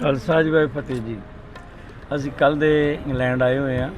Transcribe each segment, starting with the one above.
ਖਾਲਸਾ ਜੀ ਬਾਈ ਫਤਿਹ ਜੀ। ਅਸੀਂ ਕੱਲ ਦੇ ਇੰਗਲੈਂਡ ਆਏ ਹੋਏ ਆ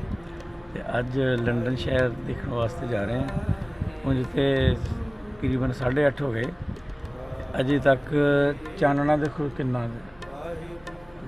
ਤੇ ਅੱਜ ਲੰਡਨ ਸ਼ਹਿਰ ਦੇਖਣ ਵਾਸਤੇ ਜਾ ਰਹੇ ਹਾਂ। ਹੁਣ ਜਿੱਥੇ ਤਕਰੀਬਨ 8:30 ਹੋ ਗਏ। ਅਜੇ ਤੱਕ ਚਾਨਣਾ ਦੇਖੋ ਕਿੰਨਾ ਹੈ।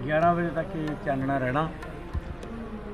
11 ਵਜੇ ਤੱਕ ਇਹ ਚਾਨਣਾ ਰਹਿਣਾ।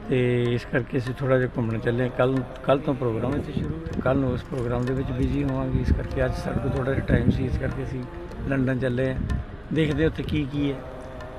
ਤੇ ਇਸ ਕਰਕੇ ਅਸੀਂ ਥੋੜਾ ਜਿਹਾ ਘੁੰਮਣ ਚੱਲੇ ਕੱਲ ਕੱਲ ਤੋਂ ਪ੍ਰੋਗਰਾਮ ਇੱਥੇ ਸ਼ੁਰੂ ਕੱਲ ਨੂੰ ਉਸ ਪ੍ਰੋਗਰਾਮ ਦੇ ਵਿੱਚ ਬਿਜ਼ੀ ਹੋਵਾਂਗੇ। ਇਸ ਕਰਕੇ ਅੱਜ ਸਾਡੇ ਕੋਲ ਥੋੜਾ ਜਿਹਾ ਟਾਈਮ ਸੀ। ਇਸ ਕਰਕੇ ਅਸੀਂ ਲੰਡਨ ਚੱਲੇ ਹਾਂ। ਦੇਖਦੇ ਉੱਥੇ ਕੀ ਕੀ ਹੈ।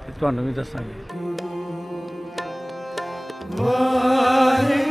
ਤੇ ਤੁਹਾਨੂੰ ਵੀ ਦੱਸਾਂਗੇ। ਵਾਹਿਗੁਰੂ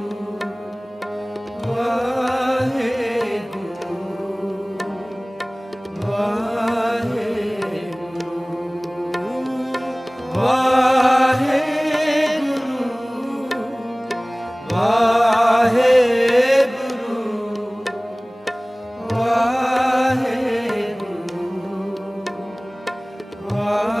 Wow.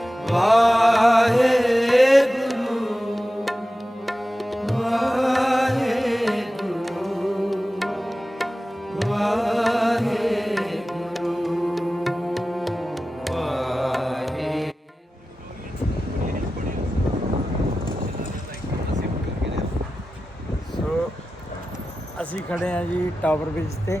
ਖੜੇ ਆ ਜੀ ਟਾਵਰ ਬ੍ਰਿਜ ਤੇ।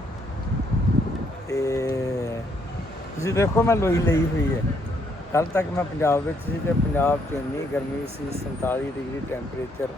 ਤੇ ਤੁਸੀਂ ਦੇਖੋ ਮੈਂ ਲੋਈ ਲਈ ਹੋਈ ਹੈ। ਕੱਲ ਤੱਕ ਮੈਂ ਪੰਜਾਬ ਵਿੱਚ ਸੀ ਤੇ ਪੰਜਾਬ 'ਚ ਇੰਨੀ ਗਰਮੀ ਸੀ 47 ਡਿਗਰੀ ਟੈਂਪਰੇਚਰ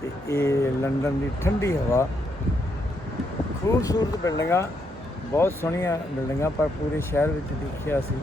ਤੇ ਇਹ ਲੰਡਨ ਦੀ ਠੰਡੀ ਹਵਾ। ਖੂਬਸੂਰਤ ਬਿਲਡਿੰਗਾਂ, ਬਹੁਤ ਸੋਹਣੀਆਂ ਬਿਲਡਿੰਗਾਂ, ਪਰ ਪੂਰੇ ਸ਼ਹਿਰ ਵਿੱਚ ਦੇਖਿਆ ਸੀ।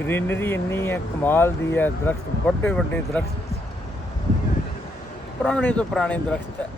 ਗ੍ਰੀਨਰੀ ਇੰਨੀ ਹੈ, ਕਮਾਲ ਦੀ ਹੈ, ਦਰਖਤ ਵੱਡੇ ਵੱਡੇ ਦਰਖਤ। ਪੁਰਾਣੇ ਤੋਂ ਪੁਰਾਣੇ ਦਰਖਤ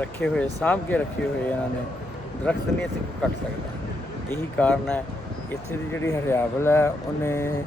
ਰੱਖੇ ਹੋਏ, ਸਾਂਭ ਕੇ ਰੱਖੇ ਹੋਏ ਇਹਨਾਂ ਨੇ, ਦਰਖਤ ਨਹੀਂ ਇੱਥੇ ਕੱਟ ਸਕਦਾ। ਇਹੀ ਕਾਰਨ ਹੈ, ਇੱਥੇ ਦੀ ਜਿਹੜੀ ਹਰਿਆਵਲ ਹੈ, ਉਹਨੇ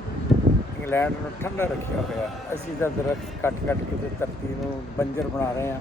ਇੰਗਲੈਂਡ ਨੂੰ ਠੰਡਾ ਰੱਖਿਆ ਹੋਇਆ। ਅਸੀਂ ਤਾਂ ਦਰਖਤ ਕੱਟ ਕੱਟ ਕੇ ਤੇ ਧਰਤੀ ਨੂੰ ਬੰਜਰ ਬਣਾ ਰਹੇ ਹਾਂ।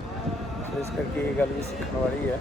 ਇਸ ਕਰਕੇ ਇਹ ਗੱਲ ਵੀ ਸਿੱਖਣ ਵਾਲੀ ਹੈ।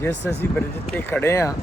ਜਿਸ ਅਸੀਂ ਬ੍ਰਿਜ ਤੇ ਖੜੇ ਹਾਂ,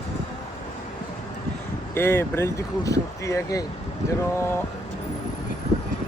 ਇਹ ਬ੍ਰਿਜ ਦੀ ਖੂਬਸੂਰਤੀ ਹੈ ਕਿ ਜਦੋਂ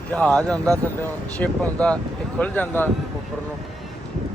ਜਹਾਜ਼ ਆਉਂਦਾ ਥੱਲੇ ਸ਼ਿਪ ਆਉਂਦਾ, ਇਹ ਖੁੱਲ ਜਾਂਦਾ ਉੱਪਰ ਨੂੰ,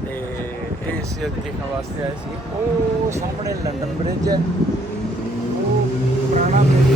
ਤੇ ਇਹ ਇਸ ਦੇਖਣ ਵਾਸਤੇ ਆਏ ਸੀ। ਉਹ ਸਾਹਮਣੇ ਲੰਡਨ ਬ੍ਰਿਜ ਹੈ। ਉਹ ਪੁਰਾਣਾ ਬ੍ਰਿਜ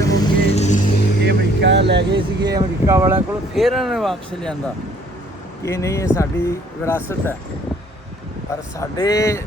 ਹੋ। ਕੇ ਇਹ ਅਮਰੀਕਾ ਲੈ ਗਏ ਸੀਗੇ, ਅਮਰੀਕਾ ਵਾਲਿਆਂ ਕੋਲ, ਫਿਰ ਇਹਨਾਂ ਨੇ ਵਾਪਸ ਲਿਆਂਦਾ ਕਿ ਨਹੀਂ, ਇਹ ਸਾਡੀ ਵਿਰਾਸਤ ਹੈ। ਪਰ ਸਾਡੇ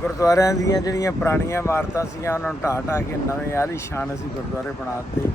ਗੁਰਦੁਆਰਿਆਂ ਦੀਆਂ ਜਿਹੜੀਆਂ ਪੁਰਾਣੀਆਂ ਇਮਾਰਤਾਂ ਸੀਗੀਆਂ, ਉਹਨਾਂ ਨੂੰ ਢਾਹ ਢਾਹ ਕੇ ਨਵੇਂ ਆਲੀ ਸ਼ਾਨ ਅਸੀਂ ਗੁਰਦੁਆਰੇ ਬਣਾ ਦਿੱਤੇ।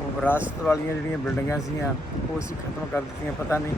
ਉਹ ਵਿਰਾਸਤ ਵਾਲੀਆਂ ਜਿਹੜੀਆਂ ਬਿਲਡਿੰਗਾਂ ਸੀਗੀਆਂ, ਉਹ ਅਸੀਂ ਖਤਮ ਕਰ ਦਿੱਤੀਆਂ, ਪਤਾ ਨਹੀਂ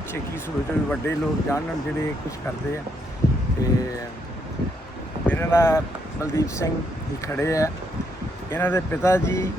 ਪਿੱਛੇ ਕੀ ਸੋਚਦੇ ਵੀ ਵੱਡੇ ਲੋਕ ਜਾਣਨ ਜਿਹੜੇ ਕੁਝ ਕਰਦੇ ਆ? ਤੇ ਮੇਰੇ ਨਾਲ ਬਲਦੀਪ ਸਿੰਘ ਜੀ ਖੜੇ ਆ। ਇਹਨਾਂ ਦੇ ਪਿਤਾ ਜੀ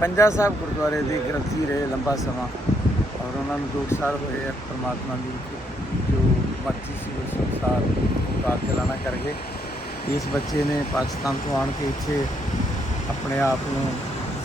ਪੰਜਾ ਸਾਹਿਬ ਗੁਰਦੁਆਰੇ ਦੇ ਗ੍ਰੰਥੀ ਰਹੇ ਲੰਬਾ ਸਮਾਂ ਔਰ ਉਹਨਾਂ ਨੂੰ 2 ਸਾਲ ਹੋਏ ਆ ਪਰਮਾਤਮਾ ਦੀ ਜੋ ਮਰਜ਼ੀ ਸੀ ਉਸ ਅਨੁਸਾਰ ਕਾਰ ਚਲਾਣਾ ਕਰ ਗਏ ਇਸ ਬੱਚੇ ਨੇ ਪਾਕਿਸਤਾਨ ਤੋਂ ਆਣ ਕੇ ਇੱਥੇ ਆਪਣੇ ਆਪ ਨੂੰ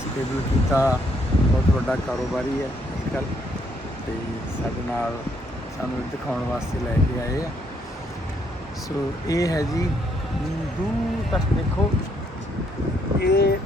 ਸਟੇਬਲ ਕੀਤਾ। ਬਹੁਤ ਵੱਡਾ ਕਾਰੋਬਾਰੀ ਹੈ ਅੱਜ ਕੱਲ੍ਹ ਤੇ ਸਾਡੇ ਨਾਲ ਸਾਨੂੰ ਦਿਖਾਉਣ ਵਾਸਤੇ ਲੈ ਕੇ ਆਏ ਆ। ਸੋ ਇਹ ਹੈ ਜੀ ਦੂਰ ਤੱਕ ਦੇਖੋ, ਇਹ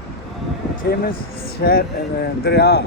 ਫੇਮਸ ਸ਼ਹਿਰ ਦਰਿਆ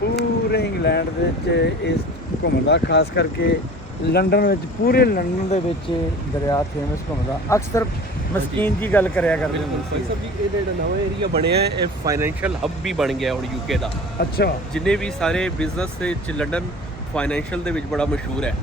ਪੂਰੇ ਇੰਗਲੈਂਡ ਦੇ ਵਿੱਚ, ਇਸ ਘੁੰਮਦਾ ਖਾਸ ਕਰਕੇ ਲੰਡਨ ਵਿੱਚ, ਪੂਰੇ ਲੰਡਨ ਦੇ ਵਿੱਚ ਦਰਿਆ ਫੇਮਸ ਘੁੰਮਦਾ। ਅਕਸਰ ਮਸਕੀਨ ਜੀ ਗੱਲ ਕਰਿਆ ਕਰਦੇ। ਬਿਲਕੁਲ ਹੁੰਦੇ ਸੀ ਸਾਹਿਬ ਜੀ ਇਹ ਜਿਹੜਾ ਨਵਾਂ ਏਰੀਆ ਬਣਿਆ ਹੈ ਇਹ ਫਾਈਨੈਂਸ਼ੀਅਲ ਹੱਬ ਵੀ ਬਣ ਗਿਆ ਹੁਣ ਯੂਕੇ ਦਾ। ਅੱਛਾ। ਜਿੰਨੇ ਵੀ ਸਾਰੇ ਬਿਜ਼ਨਸ ਦੇ ਵਿੱਚ ਲੰਡਨ ਫਾਈਨੈਂਸ਼ੀਅਲ ਦੇ ਵਿੱਚ ਬੜਾ ਮਸ਼ਹੂਰ ਹੈ।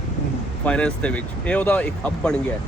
ਫਾਈਨੈਂਸ ਦੇ ਵਿੱਚ। ਇਹ ਉਹਦਾ ਇੱਕ ਹੱਬ ਬਣ ਗਿਆ।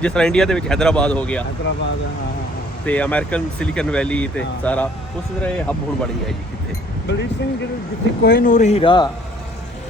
ਜਿਸ ਤਰ੍ਹਾਂ ਇੰਡੀਆ ਦੇ ਵਿੱਚ ਹੈਦਰਾਬਾਦ ਹੋ ਗਿਆ। ਹੈਦਰਾਬਾਦ ਹਾਂ ਹਾਂ ਤੇ ਅਮਰੀਕਨ ਸਿਲੀਕਨ ਵੈਲੀ ਤੇ। ਸਾਰਾ। ਉਸ ਤਰ੍ਹਾਂ ਇਹ ਹੱਬ ਹੁਣ ਬਣ ਗਿਆ ਜੀ ਕਿਤੇ। ਬਲਦੀਪ ਸਿੰਘ ਜਿੱਥੇ ਕੋਹਿਨੂਰ ਹੀਰਾ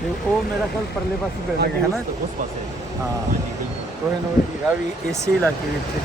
ਤੇ ਉਹ ਮੇਰਾ ਖਿਆਲ ਪਰਲੇ ਪਾਸੇ ਬਿਲਡਿੰਗ ਹੈ ਨਾ? ਉਸ ਪਾਸੇ। ਹਾਂ। ਕੋਹਿਨੂਰ ਹੀਰਾ ਵੀ ਇਸੇ ਇਲਾਕੇ ਵਿੱਚ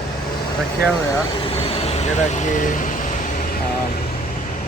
ਰੱਖਿਆ ਹੋਇਆ ਜਿਹੜਾ ਕਿ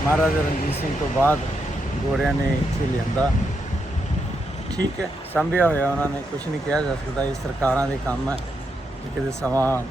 ਮਹਾਰਾਜਾ ਰਣਜੀਤ ਸਿੰਘ ਤੋਂ ਬਾਅਦ ਗੋਰਿਆਂ ਨੇ ਇੱਥੇ ਲਿਆਂਦਾ। ਠੀਕ ਹੈ। ਸੰਭਿਆ ਹੋਇਆ ਉਹਨਾਂ ਨੇ ਕੁਝ ਨਹੀਂ ਕਿਹਾ ਜਾ ਸਕਦਾ ਇਹ ਸਰਕਾਰਾਂ ਦੇ ਕੰਮ ਹੈ। ਕਿ ਕਿਤੇ ਸਮਾਂ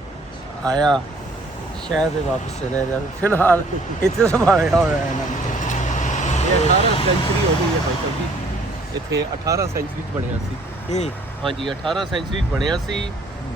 ਆਇਆ ਸ਼ਾਇਦ ਇਹ ਵਾਪਸ ਚਲੇ ਜਾਵੇ। ਫਿਲਹਾਲ ਇੱਥੇ ਸੰਭਾਲਿਆ ਹੋਇਆ ਇਹਨਾਂ ਨੇ। ਇਹ 18 ਸੈਂਚੁਰੀ ਹੋ ਗਈ ਹੈ ਭਾਈ ਸਾਹਿਬ ਜੀ। ਇੱਥੇ 18 ਸੈਂਚੁਰੀ ਚ ਬਣਿਆ ਸੀ। ਇਹ? ਹਾਂਜੀ 18 ਸੈਂਚੁਰੀ ਚ ਬਣਿਆ ਸੀ।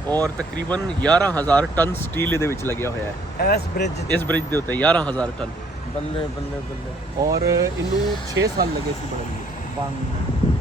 ਔਰ ਤਕਰੀਬਨ 11000 ਟਨ ਸਟੀਲ ਇਹਦੇ ਵਿੱਚ ਲੱਗਿਆ ਹੋਇਆ ਹੈ। ਐਸ ਬ੍ਰਿਜ ਇਸ ਬ੍ਰਿਜ ਦੇ ਉੱਤੇ 11000 ਟਨ। ਬੱਲੇ ਬੱਲੇ ਬੱਲੇ। ਔਰ ਇਹਨੂੰ 6 ਸਾਲ ਲੱਗੇ ਸੀ ਬਣਨ ਨੂੰ। ਬੰਦ।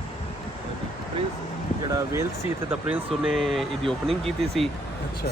ਪ੍ਰਿੰਸ ਜਿਹੜਾ ਵੇਲ ਸੀ ਇੱਥੇ ਦਾ ਪ੍ਰਿੰਸ ਉਹਨੇ ਇਹਦੀ ਓਪਨਿੰਗ ਕੀਤੀ ਸੀ।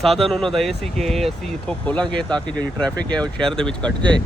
ਸਾਧਨ ਉਹਨਾਂ ਦਾ ਇਹ ਸੀ ਕਿ ਅਸੀਂ ਇੱਥੋਂ ਖੋਲਾਂਗੇ ਤਾਂ ਕਿ ਜਿਹੜੀ ਟ੍ਰੈਫਿਕ ਹੈ ਉਹ ਸ਼ਹਿਰ ਦੇ ਵਿੱਚ ਘਟ ਜਾਏ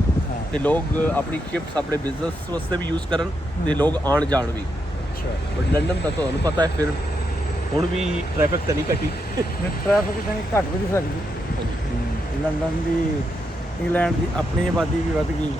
ਤੇ ਲੋਕ ਆਪਣੀ ਸ਼ਿਪਸ ਆਪਣੇ ਬਿਜ਼ਨਸ ਵਾਸਤੇ ਵੀ ਯੂਜ਼ ਕਰਨ ਤੇ ਲੋਕ ਆਣ ਜਾਣ ਵੀ। ਅੱਛਾ। ਬਟ ਲੰਡਨ ਤਾਂ ਤੁਹਾਨੂੰ ਪਤਾ ਹੈ ਫਿਰ ਹੁਣ ਵੀ ਟ੍ਰੈਫਿਕ ਤਾਂ ਨਹੀਂ ਘਟੀ। ਮੈਂ ਟ੍ਰੈਫਿਕ ਤਾਂ ਨਹੀਂ ਘੱਟ ਵੀ ਨਹੀਂ ਸਕਦੀ। ਲੰਡਨ ਦੀ ਇੰਗਲੈਂਡ ਦੀ ਆਪਣੀ ਆਬਾਦੀ ਵੀ ਵੱਧ ਗਈ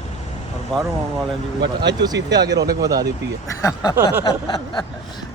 ਔਰ ਬਾਹਰੋਂ ਆਉਣ ਵਾਲਿਆਂ ਦੀ ਬਟ ਅੱਜ ਤੁਸੀਂ ਇੱਥੇ ਆ ਕੇ ਰੌਣਕ ਵਧਾ ਦਿੱਤੀ ਹੈ।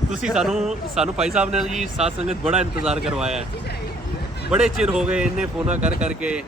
ਤੁਸੀਂ ਸਾਨੂੰ ਸਾਨੂੰ ਭਾਈ ਸਾਹਿਬ ਨੇ ਜੀ ਸਾਧ ਸੰਗਤ ਬੜਾ ਇੰਤਜ਼ਾਰ ਕਰਵਾਇਆ ਹੈ। ਬੜੇ ਚਿਰ ਹੋ ਗਏ ਇੰਨੇ ਫੋਨਾਂ ਕਰ ਕਰਕੇ।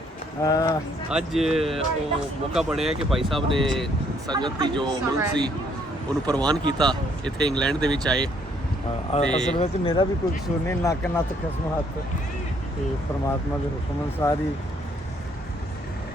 ਅੱਜ ਉਹ ਮੌਕਾ ਬਣਿਆ ਕਿ ਭਾਈ ਸਾਹਿਬ ਨੇ ਸੰਗਤ ਦੀ ਜੋ ਮੰਗ ਸੀ ਉਹਨੂੰ ਪ੍ਰਵਾਨ ਕੀਤਾ ਇੱਥੇ ਇੰਗਲੈਂਡ ਦੇ ਵਿੱਚ ਆਏ। ਹਾਂ, ਤੇ- ਅਸਲ ਵਿੱਚ ਮੇਰਾ ਵੀ ਕੋਈ ਕਸੂਰ ਨਹੀਂ ਨੱਕ ਨੱਤ ਖਸਮ ਹੱਥ। ਤੇ ਪ੍ਰਮਾਤਮਾ ਦੇ ਹੁਕਮ ਅਨੁਸਾਰ ਹੀ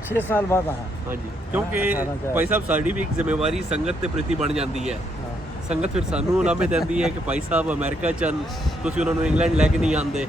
6 ਸਾਲ ਬਾਅਦ ਆਇਆ। ਹਾਂਜੀ। ਕਿਉਂਕਿ ਅਠਾਰਾਂ। ਭਾਈ ਸਾਹਿਬ ਸਾਡੀ ਵੀ ਇੱਕ ਜ਼ਿੰਮੇਵਾਰੀ ਸੰਗਤ ਦੇ ਪ੍ਰਤੀ ਬਣ ਜਾਂਦੀ ਹੈ। ਹਾਂ। ਸੰਗਤ ਫਿਰ ਸਾਨੂੰ ਲਾਮੇ ਦਿੰਦੀ ਹੈ ਕਿ ਭਾਈ ਸਾਹਿਬ ਅਮਰੀਕਾ ਚ ਹਨ ਤੁਸੀਂ ਉਹਨਾਂ ਨੂੰ ਇੰਗਲੈਂਡ ਲੈ ਕੇ ਨਹੀਂ ਆਉਂਦੇ।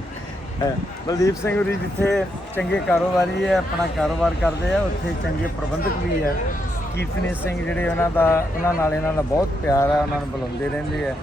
ਹੈ। ਬਲਦੀਪ ਸਿੰਘ ਹੋਰੀ ਜਿੱਥੇ ਚੰਗੇ ਕਾਰੋਬਾਰੀ ਹੈ ਆਪਣਾ ਕਾਰੋਬਾਰ ਕਰਦੇ ਆ ਉੱਥੇ ਚੰਗੇ ਪ੍ਰਬੰਧਕ ਵੀ ਹੈ। ਕੀਰਤਨੀ ਸਿੰਘ ਜਿਹੜੇ ਉਹਨਾਂ ਦਾ ਉਹਨਾਂ ਨਾਲ ਇਹਨਾਂ ਦਾ ਬਹੁਤ ਪਿਆਰ ਹੈ ਉਹਨਾਂ ਨੂੰ ਬੁਲਾਉਂਦੇ ਰਹਿੰਦੇ ਆ।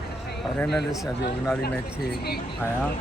ਔਰ ਇਹਨਾਂ ਦੇ ਸਹਿਯੋਗ ਨਾਲ ਹੀ ਮੈਂ ਇੱਥੇ ਆਇਆ।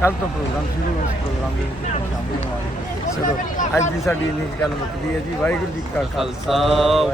ਕੱਲ ਤੋਂ ਪ੍ਰੋਗਰਾਮ ਸ਼ੁਰੂ ਉਸ ਪ੍ਰੋਗਰਾਮ ਦੇ ਵਿੱਚ ਸ਼ਾਮਿਲ ਹੋਵਾਂਗੇ। ਚਲੋ ਅੱਜ ਦੀ ਸਾਡੀ ਇੰਨੀ ਕੁ ਗੱਲ ਮੁੱਕਦੀ ਹੈ ਜੀ। ਵਾਹਿਗੁਰੂ ਜੀ ਕਾ ਖਾਲਸਾ।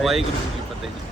ਵਾਹਿਗੁਰੂ ਜੀ ਕੀ ਫਤਿਹ ਜੀ।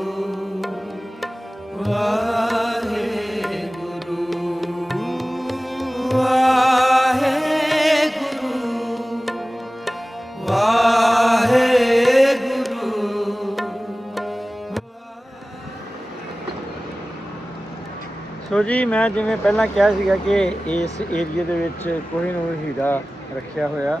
ਸੋ ਜੀ, ਮੈਂ ਜਿਵੇਂ ਪਹਿਲਾਂ ਕਿਹਾ ਸੀਗਾ ਕਿ ਇਸ ਏਰੀਆ ਦੇ ਵਿੱਚ ਕੋਹੀਨੂਰ ਹੀਰਾ ਰੱਖਿਆ ਹੋਇਆ।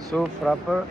ਸੋ ਪ੍ਰੋਪਰ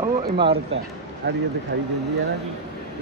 ਉਹ ਇਮਾਰਤ ਹੈ। ਸਾਡੀ ਦਿਖਾਈ ਦਿੰਦੀ ਹੈ ਨਾ ਜੀ।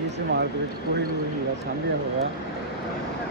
ਇਸ ਇਮਾਰਤ ਵਿੱਚ ਕੋਹੀਨੂਰ ਹੀਰਾ ਸਾਂਭਿਆ ਹੋਇਆ।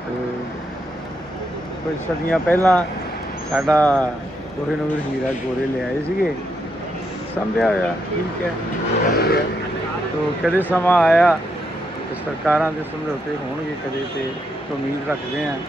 ਤੇ ਕੁਝ ਸਦੀਆਂ ਪਹਿਲਾਂ ਸਾਡਾ ਕੋਹੀਨੂਰ ਹੀਰਾ ਗੋਰੇ ਲਿਆਏ ਸੀਗੇ। ਸੰਭਿਆ ਹੋਇਆ, ਠੀਕ ਹੈ, ਸੰਭਿਆ। ਤੋ ਕਦੇ ਸਮਾਂ ਆਇਆ ਤੇ ਸਰਕਾਰਾਂ ਦੇ ਸਮਝੌਤੇ ਹੋਣਗੇ, ਕਦੇ ਤੇ ਉਮੀਦ ਰੱਖਦੇ ਆ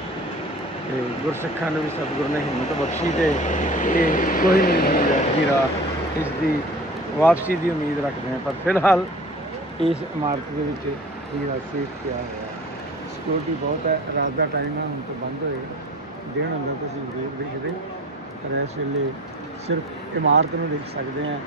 ਤੇ ਗੁਰਸਿੱਖਾਂ ਨੂੰ ਵੀ ਸਤਿਗੁਰ ਨੇ ਹਿੰਮਤ ਬਖਸ਼ੀ ਤੇ ਇਹ ਕੋਈ ਨਹੀਂ ਹੀਰਾ ਹੀਰਾ ਇਸ ਦੀ ਵਾਪਸੀ ਦੀ ਉਮੀਦ ਰੱਖਦੇ ਹਾਂ। ਪਰ ਫਿਲਹਾਲ ਇਸ ਇਮਾਰਤ ਦੇ ਵਿੱਚ ਹੀਰਾ ਸੇਫ ਪਿਆ ਹੋਇਆ ਸਿਕਿਉਰਿਟੀ ਬਹੁਤ ਹੈ। ਰਾਤ ਦਾ ਟਾਈਮ ਹੈ, ਹੁਣ ਤੋਂ ਬੰਦ ਹੋਏ। ਦਿਨ ਹੁੰਦਾ ਤੁਸੀਂ ਦੇਖ ਦੇਖਦੇ। ਪਰ ਇਸ ਵੇਲੇ ਸਿਰਫ ਇਮਾਰਤ ਨੂੰ ਦੇਖ ਸਕਦੇ ਆ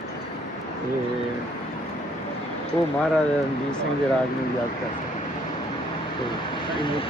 ਤੇ ਉਹ ਮਹਾਰਾਜਾ ਰਣਜੀਤ ਸਿੰਘ ਦੇ ਰਾਜ ਨੂੰ ਯਾਦ ਕਰ ਤੇ ਇਹਨੂੰ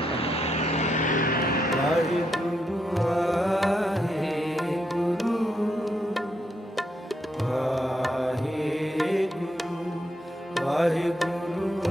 ਵਾਹਿਗੁਰੂ